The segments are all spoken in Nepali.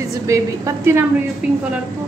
सिज बेबी कति राम्रो यो पिङ्क कलरको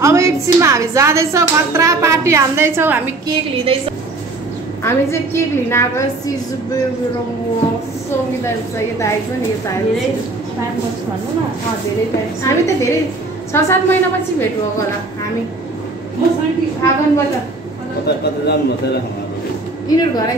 अब एकछिनमा हामी जाँदैछौँ खतरा पार्टी हान्दैछौँ हामी केक लिँदैछौँ हामी चाहिँ केक लिन आएको सिज बेबी र म सङ्गीता छ यता आएछ नि यता धेरै भन्नु न टाइम हामी त धेरै छ सात महिनापछि भेट भएको होला हामी फागुनबाट यिनीहरू घर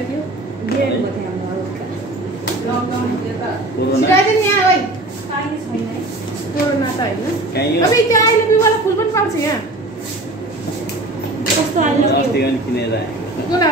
यहाँ है कोरोना त होइन कहीँ अब त्यो फुल पनि पाउँछ यहाँ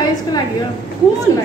यसको लागि हो। कुन?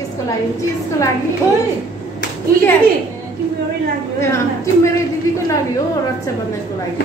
यसको लागि चिजको लागि तिम्रो दिदीको लागि हो रक्षाबन्धनको लागि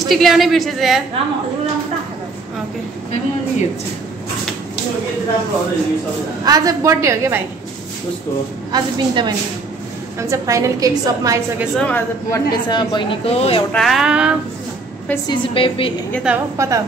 स्टिक ल्याउनै बिर्सेछ यार। रामा रामा राखेर ओके। राम्रो होला नि सबैजना आज बर्थडे हो क्या भाइ उसको आज बिन्ता बहिनी हामी चाहिँ फाइनल केक सपमा आइसकेछौँ आज बर्थडे छ बहिनीको एउटा खै सिज बेबी यता हो कता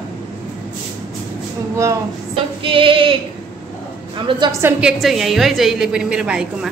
हो सो केक हाम्रो जक्सन केक चाहिँ यहीँ हो है जहिले पनि मेरो भाइकोमा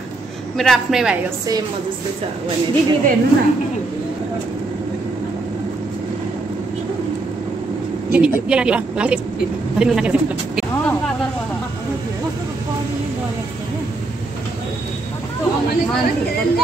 मेरो आफ्नै भाइ हो सेम म जस्तै छ भने दिदी त हेर्नु न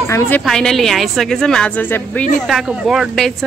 हामी चाहिँ फाइनली आइसकेछौँ। आज चाहिँ विनिताको बर्थडे छ।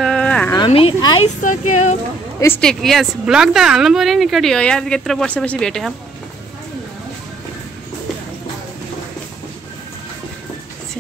हामी आइसक्यो। स्टिक यस ब्लग त हाल्नु पऱ्यो नि केटी हो यार यत्रो वर्षपछि भेट्यो।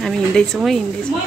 हामी हिँड्दैछौँ है हिँड्दैछौँ।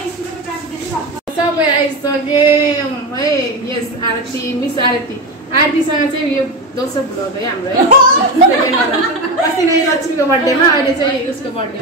सबै आइसक्यौँ। है यस आरती मिस आरती। आरतीसँग चाहिँ यो दोस्रो भ्लग है हाम्रो है। अस्ति नै लक्ष्मीको बर्थडेमा अहिले चाहिँ उसको बर्थडे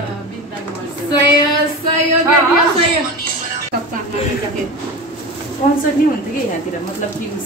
कन्सर्ट नै हुन्थ्यो कि यहाँतिर? मतलब. यहाँ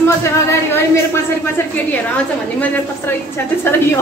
म चाहिँ अगाडि है मेरो पछाडि पछाडि केटीहरू आउँछ भन्ने मेरो कत्रो इच्छा त छ यो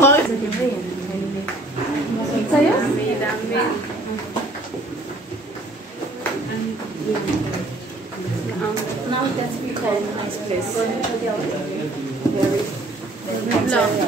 दामी।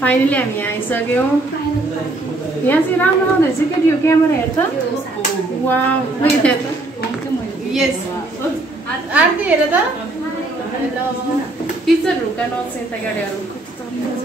फाइनली हामी आइसक्यौँ यहाँ चाहिँ राम्रो आउँदो रहेछ केटी हो क्यामेरा हेर त वा यस आरती हेर त टिचर ढुक्का नक्सिन त गाडीहरू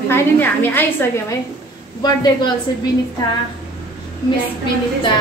फाइनली हामी आइसक्यौँ है बर्थडे गर्ल चाहिँ विनिता मिस विनिता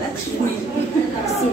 लक्ष्मी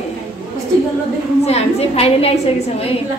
कस्तो गल्लो देख्नु चाहिँ हामी चाहिँ फाइनली आइसकेको छौँ है यहाँ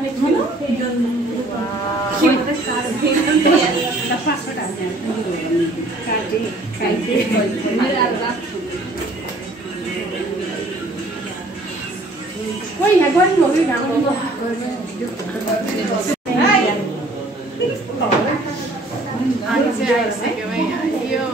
कि घाम हामी चाहिँ आइसक्यौँ है यहाँ। यो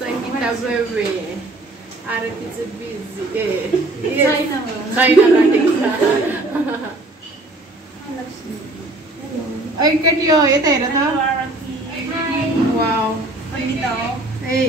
सङ्गीता बेबे आरती चाहिँ बिजी ए छैन रहेको छ ऐ केटी हो यता हेर त वाउ ए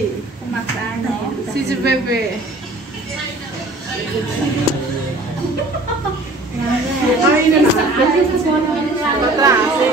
सिजु बेबे होइन न, कता हाँसे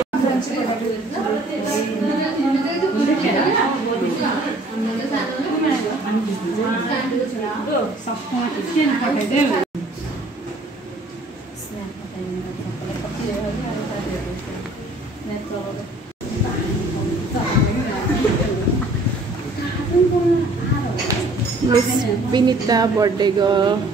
मिस विनिता बर्थडे गर्ल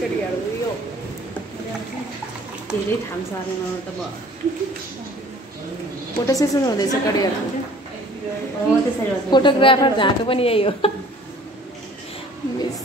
केटीहरू यो धेरै त भयो फोटो सेसन हुँदैछ हो। फोटोग्राफर झाँको पनि यही हो। मिस।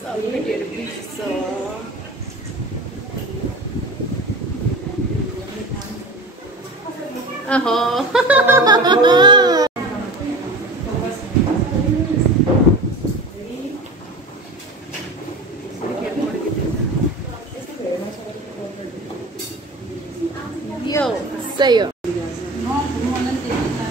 सबै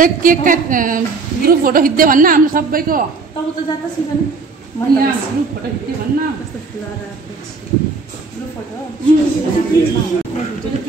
एक केक काट ग्रुप फ़ोटो खिच्दै भन्न हाम्रो सबैको। तब त पनि। यहाँ ग्रुप फ़ोटो खिच्दै भन्न। ग्रुप फ़ोटो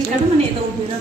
केक यता उभिएर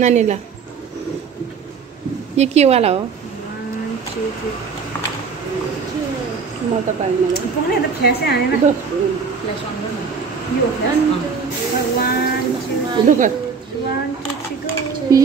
नानीला यो के वाला हो म त पाइनँ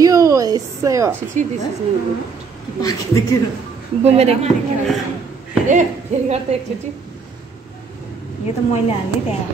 यो यसै हो छिछि दिस बुमेरे ए फेरि गर्दा एकचोटि यो त मैले हालेँ त्यहाँ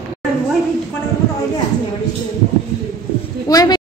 वाइफाई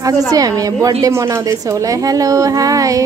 आज चाहिँ हामी यहाँ बर्थडे मनाउँदैछौँ होला। हेलो हाई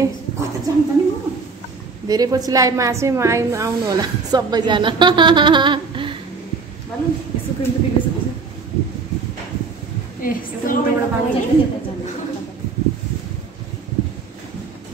धेरै पछि लाइभमा आएको म आइ आउनु होला सबैजना।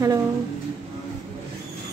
हेलो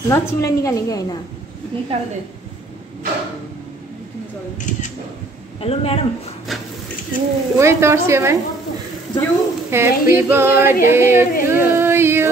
लक्ष्मीलाई निकाल्ने कि होइन? हेलो म्याडम Wait, तर्सियो भाइ। Happy birthday to you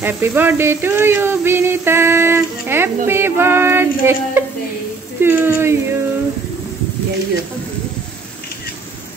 happy birthday to you Vinita happy birthday to you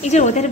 एकचोटि हो तेरो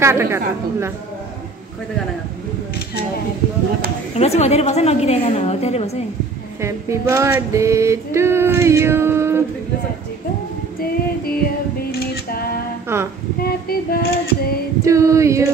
काट काट ल एउटा चाहिँ हतियार बस्छ नगिँदैन हतियार बस्छ है happy birthday to you Happy birthday to you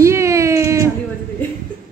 ये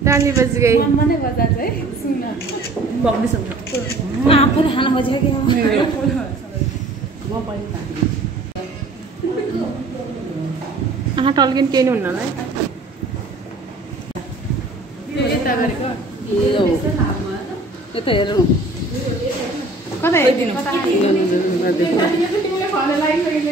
ताली बज गई मनै बजाज है सुन आफूले खाना खोजेको कि म पनि आँखा टल्किन केही नि हुन्न है यता गरेको यता हेरौँ कता हेरिदिनु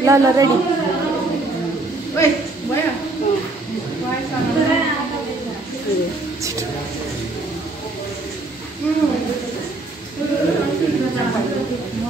ल ल रेडी ओइ भयो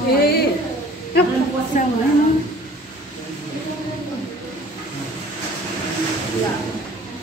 ए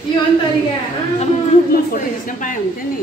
यो हो नि तरिका अब ग्रुपमा फोटो खिच्न पाए हुन्थ्यो नि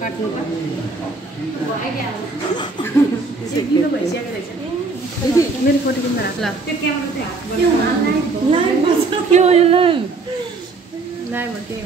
काट्नु त। रहेछ। मेरो फोटो किन ल। के हो यो लाइभ? लाइभ हो? के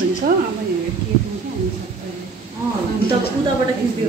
हुन्छ अब हेरेर के दिन्छ हामी सबै। उताबाट खिचिदियो।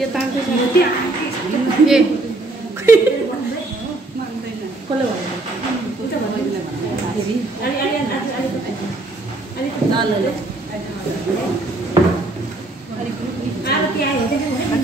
यो तान्छु ए मान्दैन कसले भन्यो उता बहिनीलाई भन्नु ल ल ल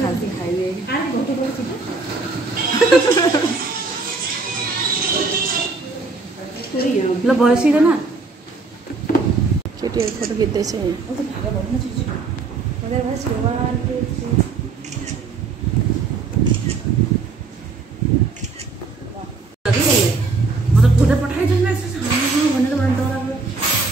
खाल्ती खाइले ल भयो सिधै न केटीहरू फोटो खिच्दैछ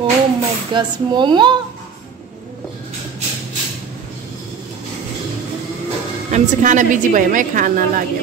ओ माई गस मोमो हामी चाहिँ खाना बिजी है खाना लाग्यो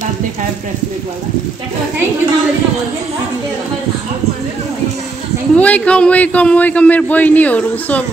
दाँत देखायो ब्रेसलेटवाला वेलकम वेलकम वेलकम मेरो बहिनीहरू सब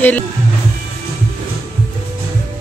ए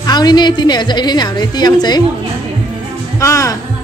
आउने नै यति नै हो जहिले नै हाम्रो यति आउँछ है। अँ।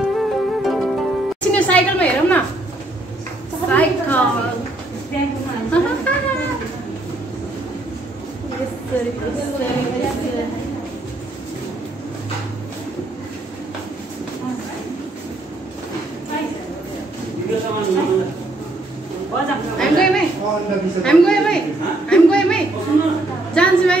जान्छु है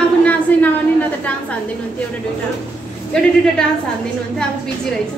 आफू नाच्दै नआउने न त डान्स हालिदिनु हुन्थ्यो एउटा दुइटा एउटा दुइटा डान्स हालिदिनु हुन्थ्यो अब बिजी रहेछ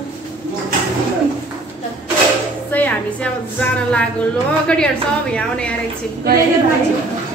चाहिँ हामी चाहिँ अब जान लाग्यो लो केटीहरू सब यहाँ आउने आएर एकछिन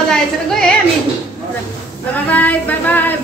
त्यो त आएछ गयो बाई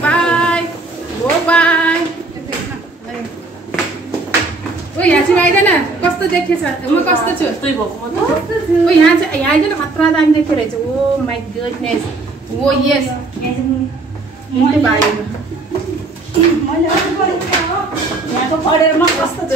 बाई हो ओ यहाँ चाहिँ आइदैन। कस्तो देखेछ म कस्तो छु? ओ यहाँ चाहिँ यहाँ आइज न खतरा दामी देखेर रहेछ। ओ माई गुडनेस। ओ यस मुन्टे भाइ। यहाँको पढेरमा कस्तो छ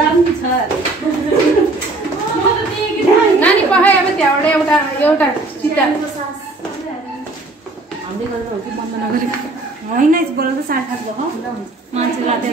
दाम छ। नानी पखायो अब त्यहाँबाट एउटा एउटा चिता होइन बोलाउँदा साढे सात भयो मान्छे राति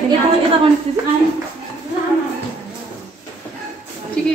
ठिकै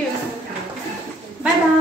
बाई बाई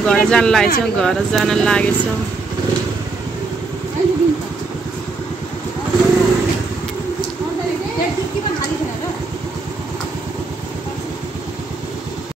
घर जान लागेछौँ घर जान लागेछौँ